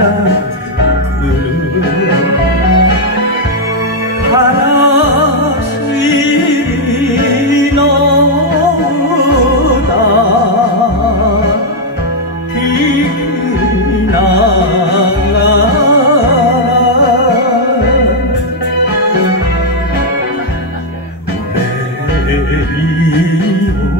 Oh.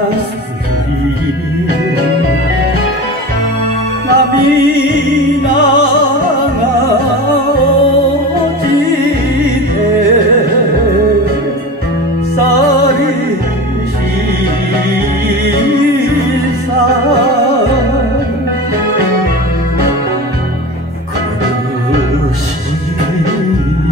us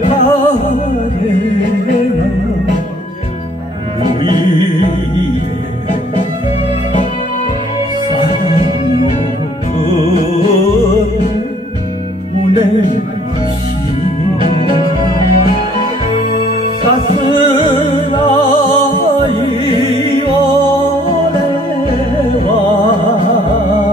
바래라. 우리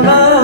나가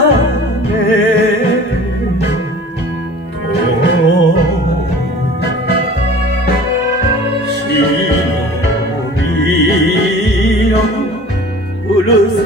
Luz.